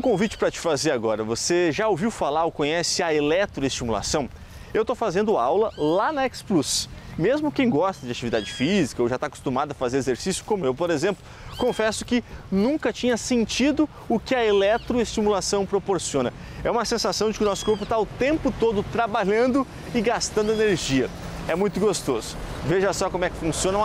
um convite para te fazer agora. Você já ouviu falar ou conhece a eletroestimulação? Eu estou fazendo aula lá na X Plus. Mesmo quem gosta de atividade física ou já está acostumado a fazer exercício, como eu, por exemplo, confesso que nunca tinha sentido o que a eletroestimulação proporciona. É uma sensação de que o nosso corpo está o tempo todo trabalhando e gastando energia. É muito gostoso. Veja só como é que funcionam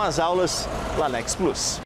as aulas lá na X Plus.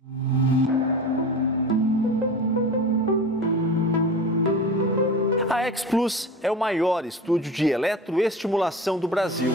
A X Plus é o maior estúdio de eletroestimulação do Brasil.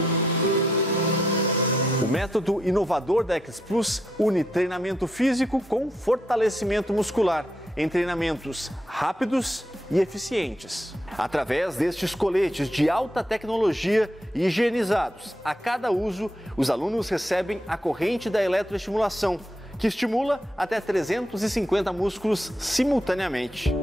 O método inovador da X Plus une treinamento físico com fortalecimento muscular em treinamentos rápidos e eficientes. Através destes coletes de alta tecnologia e higienizados, a cada uso, os alunos recebem a corrente da eletroestimulação, que estimula até 350 músculos simultaneamente.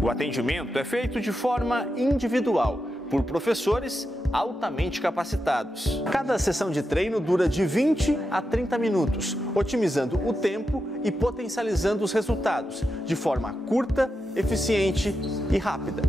O atendimento é feito de forma individual por professores altamente capacitados. Cada sessão de treino dura de 20 a 30 minutos, otimizando o tempo e potencializando os resultados de forma curta, eficiente e rápida.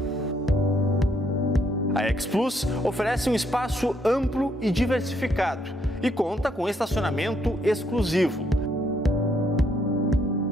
A X Plus oferece um espaço amplo e diversificado e conta com estacionamento exclusivo.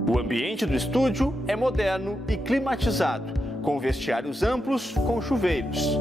O ambiente do estúdio é moderno e climatizado, com vestiários amplos com chuveiros.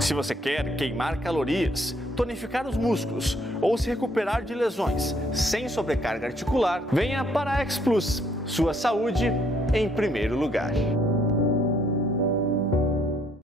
Se você quer queimar calorias, tonificar os músculos ou se recuperar de lesões sem sobrecarga articular, venha para a X Plus. Sua saúde em primeiro lugar.